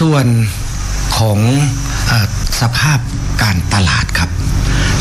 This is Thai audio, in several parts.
ส่วนของอสภาพการตลาดครับ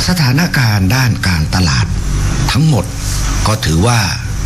สถานการณ์ด้านการตลาดทั้งหมดก็ถือว่า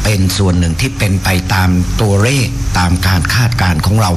เป็นส่วนหนึ่งที่เป็นไปตามตัวเลขตามการคาดการณ์ของเรา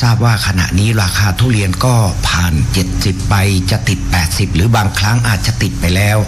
ทราบว่าขณะนี้ราคาทุเรียนก็ผ่าน 70 ไปจะติด 80 หรือบางครั้งอาจจะติดไปแล้ว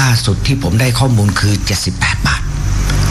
ล่าสุดที่ผมได้ข้อมูลคือ 78 บาท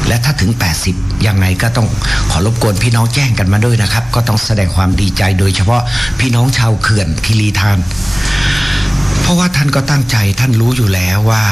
และถ้าถึง 80 ยังไงก็ต้องขอรบกวนพี่น้องแจ้งกันมาด้วยนะครับ ก็ต้องแสดงความดีใจโดยเฉพาะพี่น้องชาวเขื่อนคิรีทาน เพราะว่าท่านก็ตั้งใจท่านรู้อยู่แล้วว่า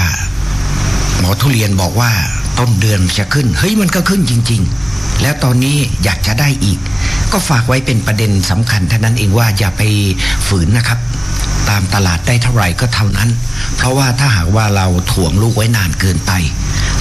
หมอทุเรียนบอกว่า ต้นเดือนจะขึ้น เฮ้ยมันก็ขึ้นจริง ๆ แล้วตอนนี้อยากจะได้อีก ก็ฝากไว้เป็นประเด็นสำคัญเท่านั้นเองว่าอย่าไปฝืนนะครับ ตามตลาดได้เท่าไหร่ก็เท่านั้น เพราะว่าถ้าหากว่าเราถ่วงลูกไว้นานเกินไป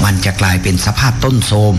มันจะกลายเป็นสภาพต้นโทม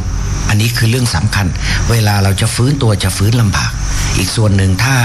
อันนี้คือเรื่องสำคัญ เวลาเราจะฟื้นตัวจะฟื้นลำบาก อีกส่วนหนึ่งถ้า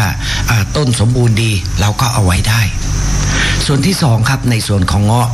ต้นสมบูรณ์ดีเราก็เอาไว้ได้ ส่วนที่สองครับในส่วนของเงาะ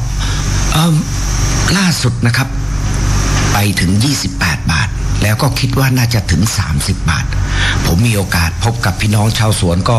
ล่าสุดนะครับ ไปถึง 28 บาท แล้วก็คิดว่าน่าจะถึง 30 บาท ผมมีโอกาสพบกับพี่น้องชาวสวนก็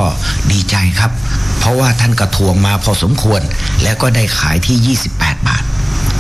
ดีใจครับ เพราะว่าท่านกระทวงมาพอสมควร แล้วก็ได้ขายที่ 28 บาท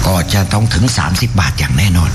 ก็จะต้องถึง 30 บาทอย่างแน่นอน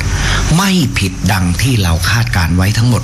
ไม่ผิดดังที่เราคาดการไว้ทั้งหมด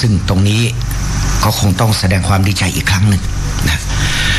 ซึ่งตรงนี้ก็คงต้องแสดงความดีใจอีกครั้งหนึ่ง นะ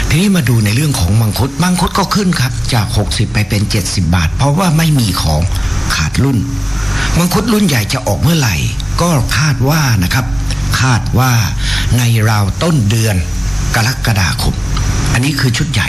ทีนี้มาดูในเรื่องของมังคุดมังคุดก็ขึ้นครับ จาก 60 ไปเป็น 70 บาท เพราะว่าไม่มีของขาดรุ่น มังคุดรุ่นใหญ่จะออกเมื่อไหร่ ก็คาดว่านะครับ คาดว่าในราวต้นเดือนกรกฎาคม อันนี้คือชุดใหญ่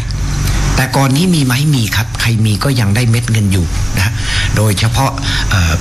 แต่ก่อนนี้มีไหมมีครับ ใครมีก็ยังได้เม็ดเงินอยู่นะโดยเฉพาะ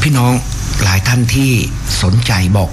พี่น้องหลายท่านที่สนใจบอก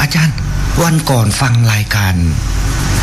อาจารย์วันก่อนฟังรายการ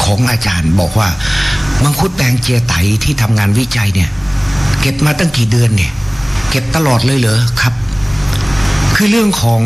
ของอาจารย์บอกว่า มังคุดแดงเจียไตที่ทำงานวิจัยเนี่ย เก็บมาตั้งกี่เดือนเนี่ย เก็บตลอดเลยเหรอครับ คือเรื่องของ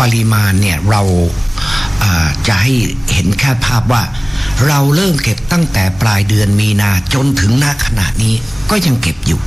ปริมาณเนี่ยเราาจะให้เห็นแค่ภาพว่า เราเริ่มเก็บตั้งแต่ปลายเดือนมีนาจนถึงณขณะนี้ก็ยังเก็บอยู่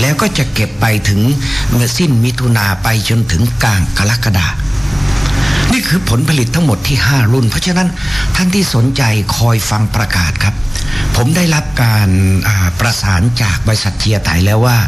แล้วก็จะเก็บไปถึงเมื่อสิ้นมิถุนาไปจนถึงกลางกรกฎานี่ คือผลผลิตทั้งหมดที่ 5 รุ่น เพราะฉะนั้นท่านที่สนใจคอยฟังประกาศครับ ผมได้รับการประสานจากบริษัทเทียไตแล้วว่า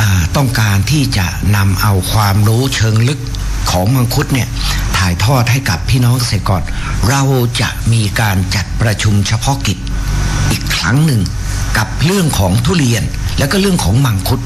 อ่าต้องการที่จะนำเอาความรู้เชิงลึกของมังคุดเนี่ยถ่ายทอดให้กับพี่น้องเกษตรกรเราจะมีการจัดประชุมเฉพาะกิจอีกครั้งหนึ่งกับเรื่องของทุเรียน แล้วก็เรื่องของมังคุด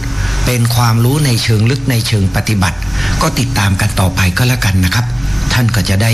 เป็นความรู้ในเชิงลึกในเชิงปฏิบัติ ก็ติดตามกันต่อไปก็แล้วกันนะครับ ท่านก็จะได้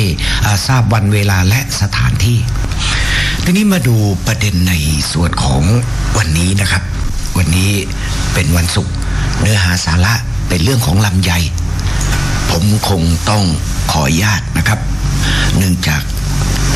ทราบวันเวลาและสถานที่ ทีนี้มาดูประเด็นในส่วนของวันนี้นะครับ วันนี้เป็นวันศุกร์เนื้อหาสาระเป็นเรื่องของลำไย ผมคงต้องขออนุญาตนะครับ เนื่องจาก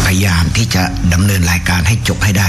พยายามที่จะดำเนินรายการให้จบให้ได้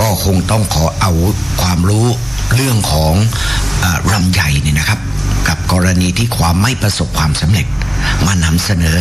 ก็คงต้องขอเอาความรู้ เรื่องของเออลำไยเนี่ยนะครับ กับกรณีที่ความไม่ประสบความสำเร็จมานำเสนอ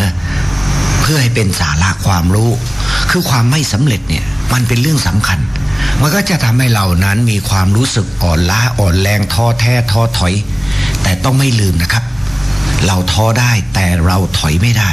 เพื่อให้เป็นสาระความรู้ คือความไม่สำเร็จเนี่ยมันเป็นเรื่องสำคัญ มันก็จะทำให้เรานั้นมีความรู้สึกอ่อนล้าอ่อนแรงท้อแท้ท้อถอย แต่ต้องไม่ลืมนะครับ เราท้อได้แต่เราถอยไม่ได้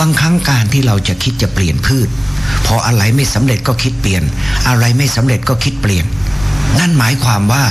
บางครั้งการที่เราจะคิดจะเปลี่ยนพืช พออะไรไม่สำเร็จก็คิดเปลี่ยน อะไรไม่สำเร็จก็คิดเปลี่ยน นั่นหมายความว่า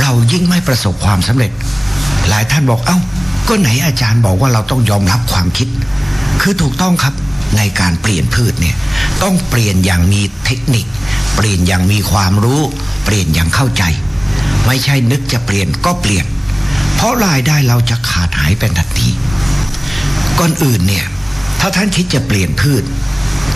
เรายิ่งไม่ประสบความสำเร็จ หลายท่านบอกเอ้า ก็ไหนอาจารย์บอกว่าเราต้องยอมรับความคิด คือถูกต้องครับในการเปลี่ยนพืชเนี่ยต้องเปลี่ยนอย่างมีเทคนิค เปลี่ยนอย่างมีความรู้ เปลี่ยนอย่างเข้าใจ ไม่ใช่นึกจะเปลี่ยนก็เปลี่ยน เพราะรายได้เราจะขาดหายเป็นทันทีก่อนอื่นเนี่ยถ้าท่านคิดจะเปลี่ยนพืช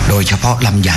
โดยเฉพาะลำไย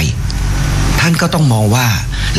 ท่านก็ต้องมองว่า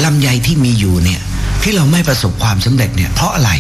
ลำไยที่มีอยู่เนี่ย ที่เราไม่ประสบความสำเร็จเนี่ยเพราะอะไร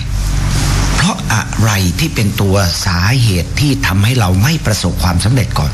เพราะอะไรที่เป็นตัวสาเหตุที่ทำให้เราไม่ประสบความสำเร็จก่อน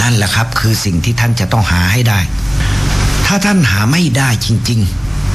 นั่นแหละครับคือสิ่งที่ท่านจะต้องหาให้ได้ ถ้าท่านหาไม่ได้จริง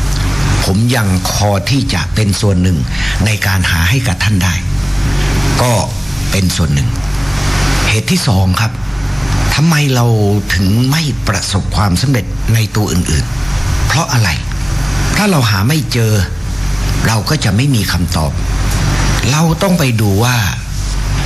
ๆ ผมยังคอที่จะเป็นส่วนหนึ่งในการหาให้กับท่านได้ ก็เป็นส่วนหนึ่ง เหตุที่สองครับทำไมเราถึงไม่ประสบความสำเร็จในตัวอื่นๆ เพราะอะไราเราหาไม่เจอ เราก็จะไม่มีคำตอบ เราต้องไปดูว่า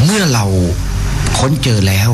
เมื่อเราค้นเจอแล้ว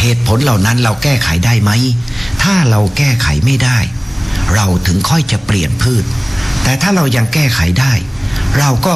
เหตุผลเหล่านั้นเราแก้ไขได้ไหม ถ้าเราแก้ไขไม่ได้ เราถึงค่อยจะเปลี่ยนพืช แต่ถ้าเรายังแก้ไขได้ เราก็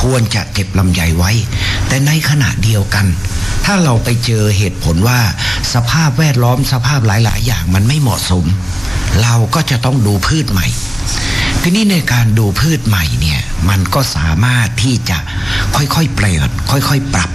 ควรจะเก็บลำไยไว้ แต่ในขณะเดียวกัน ถ้าเราไปเจอเหตุผลว่า สภาพแวดล้อมสภาพหลาย ๆ อย่างมันไม่เหมาะสม เราก็จะต้องดูพืชใหม่ ทีนี้ในการดูพืชใหม่เนี่ยมันก็สามารถที่จะค่อยๆเปลี่ยนค่อยๆปรับ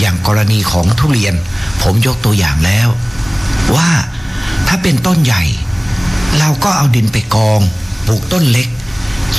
อย่างกรณีของทุเรียน ผมยกตัวอย่างแล้ว ว่าถ้าเป็นต้นใหญ่ เราก็เอาดินไปกองปลูกต้นเล็ก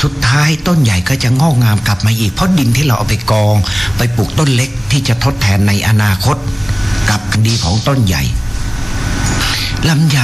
สุดท้ายต้นใหญ่ก็จะงอกงามกลับมาอีกเพราะดินที่เราเอาไปกอง ไปปลูกต้นเล็กที่จะทดแทนในอนาคต กับดีของต้นใหญ่ลำไย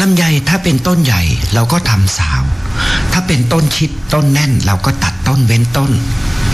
ลำไยถ้าเป็นต้นใหญ่เราก็ทำสาว ถ้าเป็นต้นชิดต้นแน่น เราก็ตัดต้นเว้นต้น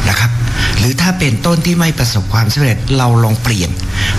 นะครับ หรือถ้าเป็นต้นที่ไม่ประสบความสำเร็จเราลองเปลี่ยน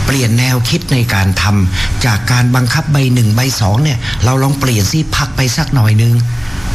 เปลี่ยนแนวคิดในการทำจากการบังคับใบหนึ่งใบสองเนี่ย เราลองเปลี่ยนซิพักไปสักหน่อยนึง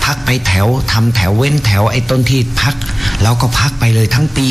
พักไปแถวทำแถวเว้นแถวไอ้ต้นที่พักเราก็พักไปเลยทั้งปี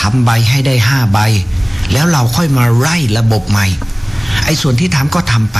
ทำใบให้ได้ห้าใบ แล้วเราค่อยมาไล่ระบบใหม่ ไอ้ส่วนที่ทำก็ทำไป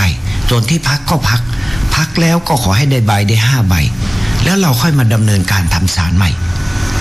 ส่วนที่พักก็พัก พักแล้วก็ขอให้ได้ใบได้ห้าใบ แล้วเราค่อยมาดำเนินการทำสารใหม่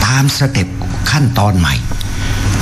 ตามสเต็ปขั้นตอนใหม่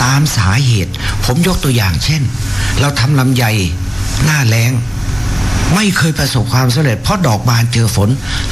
ตามสาเหตุ ผมยกตัวอย่างเช่น เราทำลำไยหน้าแล้งไม่เคยประสบความสำเร็จเพราะดอกบานเจอฝน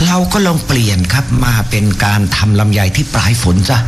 เราก็ลองเปลี่ยนครับมาเป็นการทำลำไยที่ปลายฝนซะ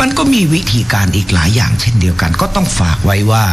มันก็มีวิธีการอีกหลายอย่างเช่นเดียวกัน ก็ต้องฝากไว้ว่า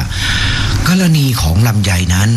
กรณีของลำไยนั้น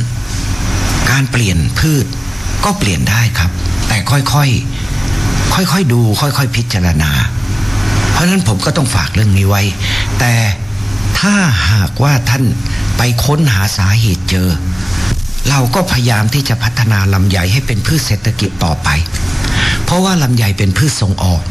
การเปลี่ยนพืชก็เปลี่ยนได้ครับ แต่ค่อยๆค่อยๆดู ค่อยๆพิจารณา เพราะฉะนั้นผมก็ต้องฝากเรื่องนี้ไว้ แต่ถ้าหากว่าท่านไปค้นหาสาเหตุเจอ เราก็พยายามที่จะพัฒนาลำไยให้เป็นพืชเศรษฐกิจต่อไป เพราะว่าลำไยเป็นพืชส่งออก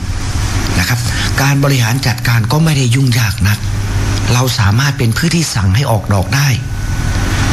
นะครับ การบริหารจัดการก็ไม่ได้ยุ่งยากนัก เราสามารถเป็นพืชที่สั่งให้ออกดอกได้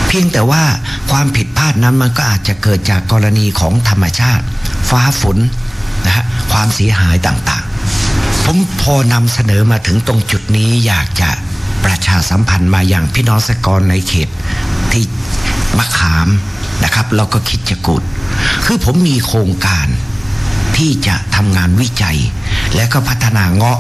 เพียงแต่ว่าความผิดพลาดนั้นมันก็อาจจะเกิดจากกรณีของธรรมชาติ ฟ้าฝนนะฮะความเสียหายต่างๆ ผมพอนำเสนอมาถึงตรงจุดนี้อยากจะประชาสัมพันธ์มาอย่างพี่น้องสกรในเขตที่มะขามนะครับแล้วก็คิดจะกูดคือผมมีโครงการ ที่จะทำงานวิจัย และก็พัฒนาเงาะ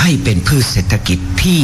ให้เป็นพืชเศรษฐกิจที่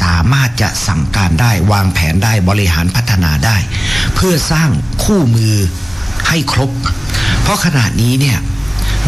สามารถจะสั่งการได้วางแผนได้บริหารพัฒนาได้ เพื่อสร้างคู่มือให้ครบ เพราะขณะนี้เนี่ย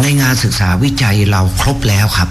ในงานศึกษาวิจัยเราครบแล้วครับ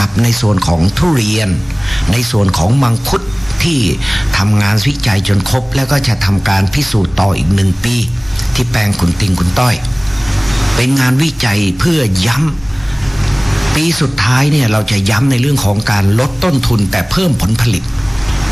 กับในส่วนของทุเรียน ในส่วนของมังคุดที่ทำงานวิจัยจนครบ แล้วก็จะทำการพิสูจน์ต่ออีกหนึ่งปี ที่แปลงขุนติงขุนต้อย เป็นงานวิจัยเพื่อย้ำปีสุดท้ายเนี่ยเราจะย้ำในเรื่องของการลดต้นทุนแต่เพิ่มผลผลิต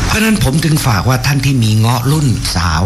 เพราะนั้นผมจึงฝากว่าท่านที่มีเงาะรุ่นสาว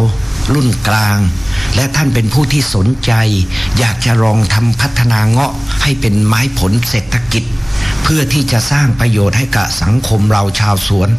รุ่นกลาง และท่านเป็นผู้ที่สนใจ อยากจะลองทำพัฒนาเงาะให้เป็นไม้ผลเศรษฐกิจ เพื่อที่จะสร้างประโยชน์ให้กับสังคมเราชาวสวน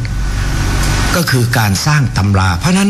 ก็คือการสร้างตำรา เพราะนั้น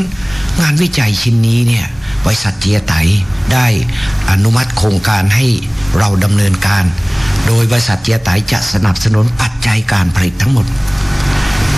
งานวิจัยชิ้นนี้เนี่ย บริษัทเจียไตได้อนุมัติโครงการให้เราดำเนินการ โดยบริษัทเจียไตจะสนับสนุนปัจจัยการผลิตทั้งหมด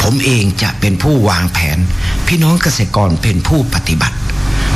ผมเองจะเป็นผู้วางแผน พี่น้องเกษตรกรเป็นผู้ปฏิบัติ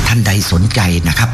ท่านใดสนใจนะครับ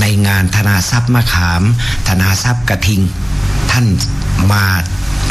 ในงานธนาทรัพย์มะขาม ธนาทรัพย์กระทิง ท่านมา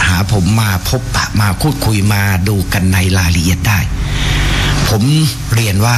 หาผมมาพบปะมาพูดคุยมาดูกันในรายละเอียดได้ ผมเรียนว่า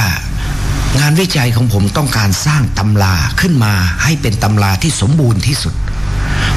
งานวิจัยของผมต้องการสร้างตำราขึ้นมาให้เป็นตำราที่สมบูรณ์ที่สุด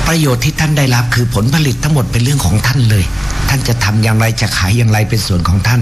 ประโยชน์ที่ท่านได้รับคือผลผลิตทั้งหมดเป็นเรื่องของท่านเลย ท่านจะทำอย่างไรจะขายอย่างไรเป็นส่วนของท่าน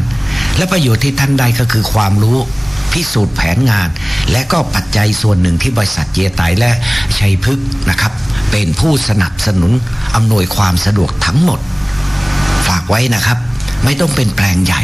และประโยชน์ที่ท่านได้ก็คือความรู้พิสูจน์แผนงาน และก็ปัจจัยส่วนหนึ่งที่บริษัทเยไตและชัยพฤกษ์นะครับ เป็นผู้สนับสนุนอำนวยความสะดวกทั้งหมด ฝากไว้นะครับ ไม่ต้องเป็นแปลงใหญ่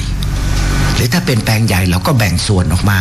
หรือถ้าเป็นแปลงใหญ่เราก็แบ่งส่วนออกมา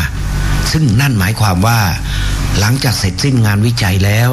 ซึ่งนั่นหมายความว่า หลังจากเสร็จสิ้นงานวิจัยแล้ว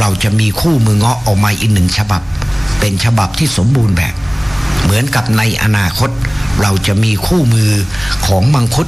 เราจะมีคู่มือเงาะออกมาอีกหนึ่งฉบับ เป็นฉบับที่สมบูรณ์แบบ เหมือนกับในอนาคต เราจะมีคู่มือของมังคุด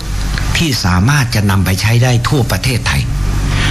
ที่สามารถจะนำไปใช้ได้ทั่วประเทศไทย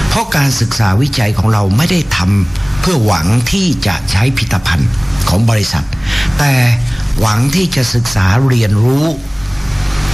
เพราะการศึกษาวิจัยของเราไม่ได้ทำเพื่อหวังที่จะใช้ผลิตภัณฑ์ของบริษัท แต่หวังที่จะศึกษาเรียนรู้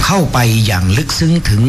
เข้าไปอย่างลึกซึ้งถึง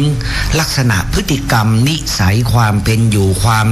ลักษณะพฤติกรรมนิสัยความเป็นอยู่ความ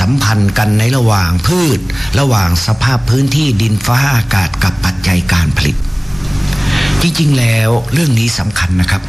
สัมพันธ์กันในระหว่างพืช ระหว่างสภาพพื้นที่ดินฟ้าอากาศกับปัจจัยการผลิต จริงๆแล้วเรื่องนี้สำคัญนะครับ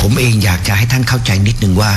ผมเองอยากจะให้ท่านเข้าใจนิดนึงว่า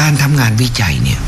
การทำงานวิจัยเนี่ย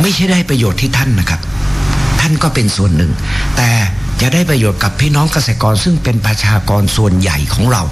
ไม่ใช่ได้ประโยชน์ที่ท่านนะครับ ท่านก็เป็นส่วนหนึ่ง แต่ จะได้ประโยชน์กับพี่น้องเกษตรกรซึ่งเป็นประชากรส่วนใหญ่ของเรา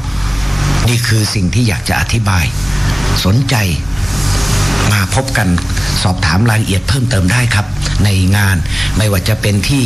นี่คือสิ่งที่อยากจะอธิบาย สนใจมาพบกันสอบถามรายละเอียดเพิ่มเติมได้ครับ ในงานไม่ว่าจะเป็นที่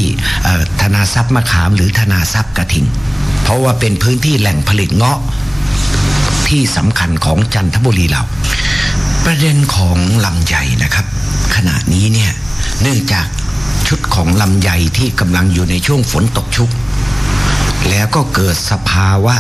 ธนาทรัพย์มะขามหรือธนาทรัพย์กระทิงเพราะว่าเป็นพื้นที่แหล่งผลิตเงาะที่สำคัญของจันทบุรีเรา ประเด็นของลำไยนะครับ ขณะนี้เนี่ยเนื่องจาก ชุดของลำไยที่กำลังอยู่ในช่วงฝนตกชุก แล้วก็เกิดสภาวะ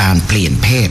การเปลี่ยนเพศ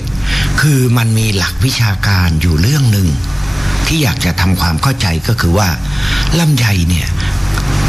คือมันมีหลักวิชาการอยู่เรื่องหนึ่งที่อยากจะทำความเข้าใจก็คือว่าลำไยเนี่ย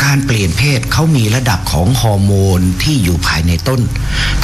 การเปลี่ยนเพศเขามีระดับของฮอร์โมนที่อยู่ภายในต้น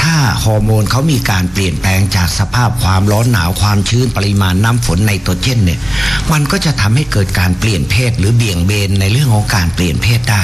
ถ้าฮอร์โมนเขามีการเปลี่ยนแปลงจากสภาพความร้อนหนาวความชื้นปริมาณน้ำฝนในตัวเจนเนี่ย มันก็จะทำให้เกิดการเปลี่ยนเพศหรือเบี่ยงเบนในเรื่องของการเปลี่ยนเพศได้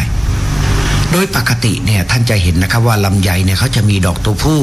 โดยปกติเนี่ยท่านจะเห็นนะครับว่าลำไยเนี่ยเขาจะมีดอกตัวผู้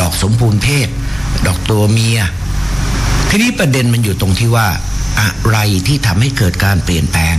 ดอกสมบูรณ์เพศ ดอกตัวเมีย ทีนี้ประเด็นมันอยู่ตรงที่ว่าอะไรที่ทำให้เกิดการเปลี่ยนแปลง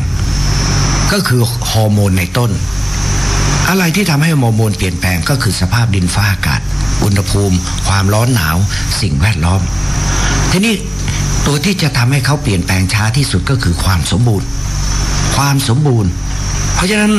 ก็คือฮอร์โมนในต้น อะไรที่ทำให้ฮอร์โมนเปลี่ยนแปลงก็คือสภาพดินฟ้าอากาศ อุณหภูมิ ความร้อนหนาว สิ่งแวดล้อม ทีนี้ตัวที่จะทำให้เขาเปลี่ยนแปลงช้าที่สุดก็คือความสมบูรณ์ ความสมบูรณ์ เพราะฉะนั้น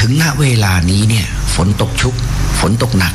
ถึงณเวลานี้เนี่ยฝนตกชุก ฝนตกหนัก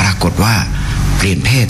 ปรากฏว่าเปลี่ยนเพศ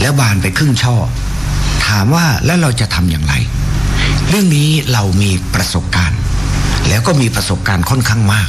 แล้วบานไปครึ่งช่อ ถามว่าแล้วเราจะทำอย่างไร เรื่องนี้เรามีประสบการณ์ แล้วก็มีประสบการณ์ค่อนข้างมาก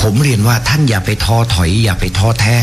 ผมเรียนว่าท่านอย่าไปท้อถอย อย่าไปท้อแท้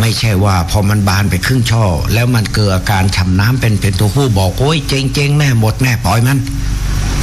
ไม่ใช่ว่าพอมันบานไปครึ่งช่อ แล้วมันเกิดอาการฉ่ำน้ำเป็นเป็นตัวผู้บอกโอ้ยเจ๊งเจ๊งแน่หมดแน่ปล่อยมัน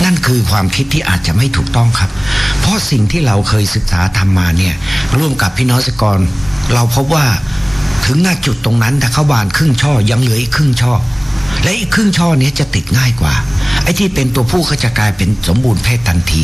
นั่นคือความคิดที่อาจจะไม่ถูกต้องครับ เพราะสิ่งที่เราเคยศึกษาทำมาเนี่ยร่วมกับพี่น้องสกร เราพบว่า ถึงหน้าจุดตรงนั้นถ้าเขาบานครึ่งช่อยังเหลืออีกครึ่งช่อ และอีกครึ่งช่อนี้จะติดง่ายกว่า ไอ้ที่เป็นตัวผู้ก็จะกลายเป็นสมบูรณ์เพศทันที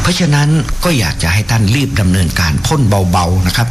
เพราะฉะนั้นก็อยากจะให้ท่านรีบดำเนินการพ่นเบาๆนะครับ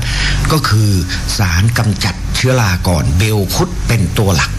ก็คือสารกำจัดเชื้อราก่อนเบลคุดเป็นตัวหลัก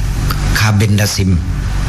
คาเบนดาซิม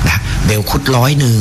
นะเบลคุดร้อยหนึ่ง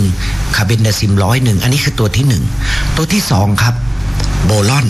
คาเบนดาซิมร้อยหนึ่งอันนี้คือตัวที่หนึ่งตัวที่สองครับโบลอน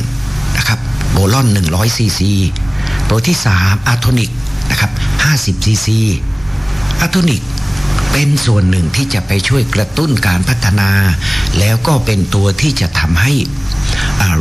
นะครับโบลอนหนึ่งร้อยซีซีตัวที่สามอะโทนิก นะครับห้าสิบซีซีอะโทนิกเป็นส่วนหนึ่งที่จะไปช่วยกระตุ้นการพัฒนา แล้วก็เป็นตัวที่จะทำให้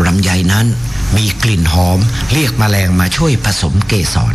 ลำไยนั้นมีกลิ่นหอม เรียกมแมลงมาช่วยผสมเกสร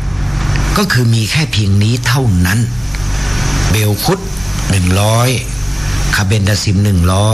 ก็คือมีแค่เพียงนี้เท่านั้น เบลคุด 100 คาเบนดาซิม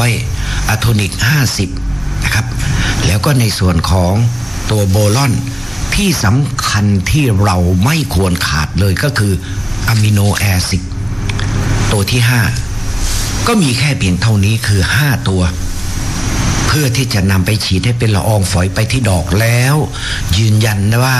100อะโทนิก 50 นะครับ แล้วก็ในส่วนของตัวโบลอน ที่สำคัญที่เราไม่ควรขาดเลยก็คืออะมิโนแอซิดตัวที่ห้าก็มีแค่เพียงเท่านี้คือห้าตัว เพื่อที่จะนำไปฉีดให้เป็นละอองฝอยไปที่ดอกแล้ว ยืนยันว่า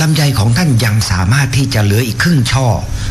ลำไยของท่านยังสามารถที่จะเหลืออีกครึ่งช่อ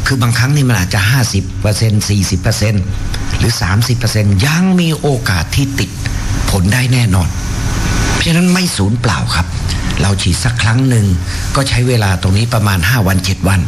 คือบางครั้งนี่มันอาจจะ 50% 40%หรือ 30%ยังมีโอกาสที่ติดผลได้แน่นอน เพราะฉะนั้นไม่สูญเปล่าครับ เราฉีดสักครั้งหนึ่งก็ใช้เวลาตรงนี้ประมาณ 5 วัน 7 วัน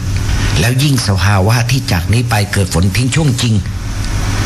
แล้วยิ่งสภาวะที่จากนี้ไปเกิดฝนทิ้งช่วงจริง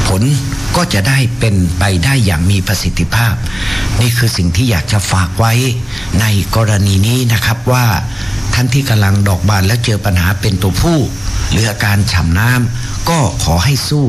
ผลก็จะได้เป็นไปได้อย่างมีประสิทธิภาพ นี่คือสิ่งที่อยากจะฝากไว้ในกรณีนี้นะครับว่าท่านที่กำลังดอกบานแล้วเจอปัญหาเป็นตัวผู้หรืออาการฉ่ำน้ำก็ขอให้สู้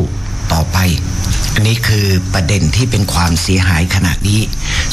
ต่อไป อันนี้คือประเด็นที่เป็นความเสียหายขนาดนี้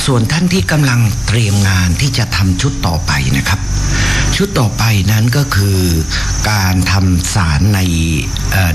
ส่วนท่านที่กำลังเตรียมงานที่จะทำชุดต่อไปนะครับ ชุดต่อไปนั้นก็คือการทำสารใน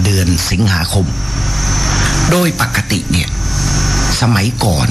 เดือนสิงหาคม โดยปกติเนี่ยสมัยก่อน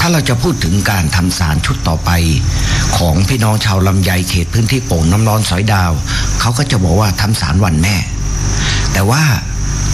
ถ้าเราจะพูดถึงการทำสารชุดต่อไป ของพี่น้องชาวลำไยเขตพื้นที่โป่งน้ำร้อนสอยดาว เขาก็จะบอกว่าทำสารวันแม่ แต่ว่า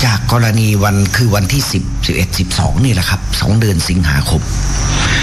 จากกรณีวันคือวันที่ 10 11 12 นี่แหละครับสองเดือนสิงหาคม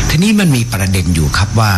ทีนี้มันมีประเด็นอยู่ครับว่า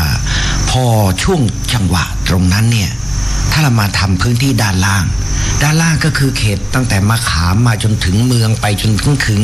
พอช่วงจังหวะตรงนั้นเนี่ย ถ้าเรามาทำพื้นที่ด้านล่าง ด้านล่างก็คือเขตตั้งแต่มาขามมาจนถึงเมืองไปจนถึงถึง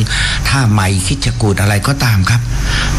ท่าใหม่คิดจกูดอะไรก็ตามครับ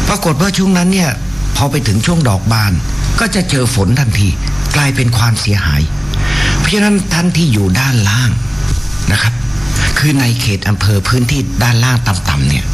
ปรากฏว่าช่วงนั้นเนี่ยพอไปถึงช่วงดอกบาน ก็จะเจอฝนทันที กลายเป็นความเสียหาย เพราะฉะนั้นท่านที่อยู่ด้านล่างนะครับ คือในเขตอำเภอพื้นที่ด้านล่างต่ำๆเนี่ย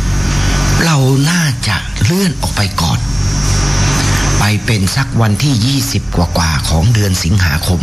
เราน่าจะเลื่อนออกไปก่อน ไปเป็นสักวันที่ 20กว่ากว่าๆของเดือนสิงหาคม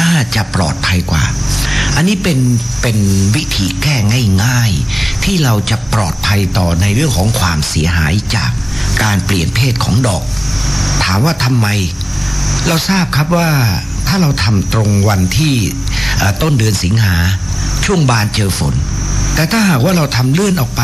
น่าจะปลอดภัยกว่า อันนี้เป็นเป็นวิธีแก้ง่ายๆ ที่เราจะปลอดภัยต่อในเรื่องของความเสียหายจากการเปลี่ยนเพศของดอก ถามว่าทำไม เราทราบครับว่าถ้าเราทำตรงวันที่ต้นเดือนสิงหา ช่วงบานเจอฝน แต่ถ้าหากว่าเราทำเลื่อนออกไป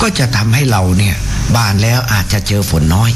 ก็จะทำให้เราเนี่ยบานแล้วอาจจะเจอฝนน้อย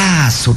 ล่าสุด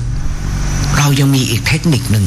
เรายังมีอีกเทคนิคหนึ่ง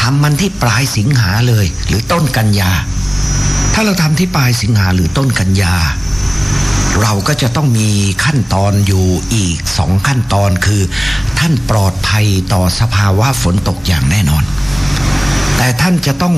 ทำมันที่ปลายสิงหาเลย หรือต้นกันยา ถ้าเราทำที่ปลายสิงหาหรือต้นกันยา เราก็จะต้องมีขั้นตอนอยู่อีกสองขั้นตอนคือ ท่านปลอดภัยต่อสภาวะฝนตกอย่างแน่นอน แต่ท่านจะต้อง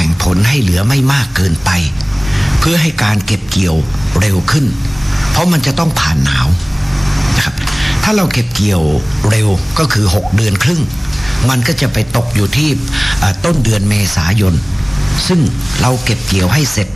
แต่งผลให้เหลือไม่มากเกินไป เพื่อให้การเก็บเกี่ยวเร็วขึ้น เพราะมันจะต้องผ่านหนาวนะครับ ถ้าเราเก็บเกี่ยวเร็วก็คือ 6 เดือนครึ่ง มันก็จะไปตกอยู่ที่ต้นเดือนเมษายน ซึ่งเราเก็บเกี่ยวให้เสร็จ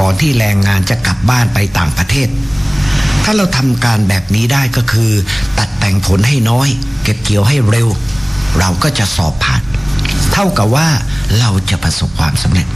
ก่อนที่แรงงานจะกลับบ้านไปต่างประเทศ ถ้าเราทำการแบบนี้ได้ก็คือ ตัดแต่งผลให้น้อย เก็บเกี่ยวให้เร็ว เราก็จะสอบผ่าน เท่ากับว่าเราจะประสบความสำเร็จ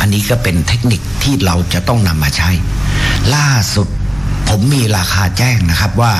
อันนี้ก็เป็นเทคนิคที่เราจะต้องนำมาใช้ ล่าสุดผมมีราคาแจ้งนะครับว่า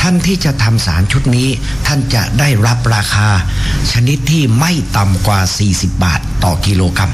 ท่านที่จะทำสารชุดนี้ ท่านจะได้รับราคา ชนิดที่ไม่ต่ำกว่า 40 บาทต่อกิโลกรัม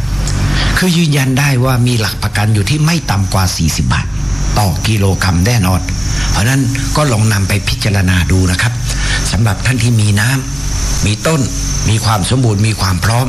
คือยืนยันได้ว่ามีหลักประกันอยู่ที่ไม่ต่ำกว่า 40 บาท ต่อกิโลกรัมแน่นอน เพราะฉะนั้นก็ลองนำไปพิจารณาดูนะครับสำหรับท่านที่มีน้ำ มีต้นมีความสมบูรณ์มีความพร้อม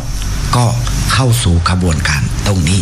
ก็เข้าสู่กระบวนการตรงนี้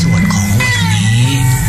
ส่วนของวันนี้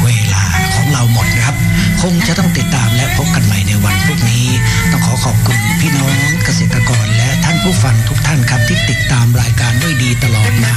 เวลาของเราหมดนะครับ คงจะต้องติดตามและพบกันใหม่ในวันพรุ่งนี้ ต้องขอขอบคุณพี่น้องเกษตรกรและท่านผู้ฟังทุกท่านครับที่ติดตามรายการด้วยดีตลอดมา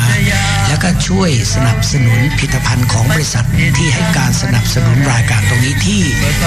แล้วก็ช่วยสนับสนุนผลิตภัณฑ์ของบริษัทที่ให้การสนับสนุนรายการตรงนี้ที่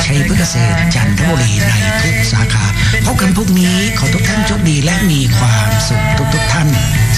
ชัยพฤกษเกษตรจันทบุรีในทุกสาขาพบกันพรุ่งนี้ขอทุกท่านโชคดีและมีความสุขทุกทุกท่าน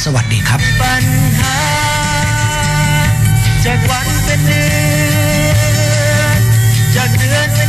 สวัสดีครับปัญหาจากวันเป็นเดือนจากเดือน